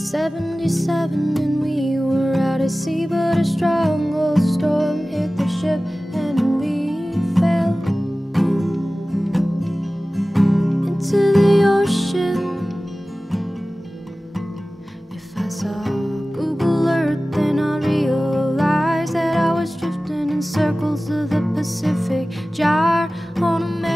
77 and we were out at sea, but a strong old storm.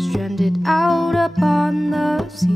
stranded out upon the sea.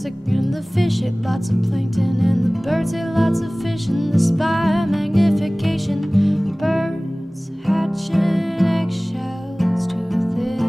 lots of and the fish ate lots of plankton and the birds ate lots of fish and the biomagnification. Birds hatching eggshells too thin.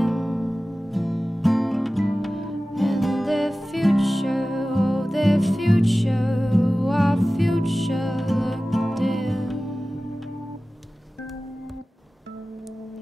And their future oh their future our future looked dim.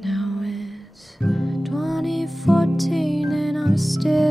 Now it's 2014 and I'm still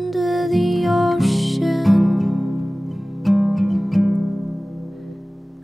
under the ocean,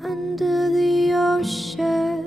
under the ocean.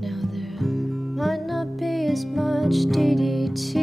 Now there might not be as much DDT.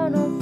I don't know.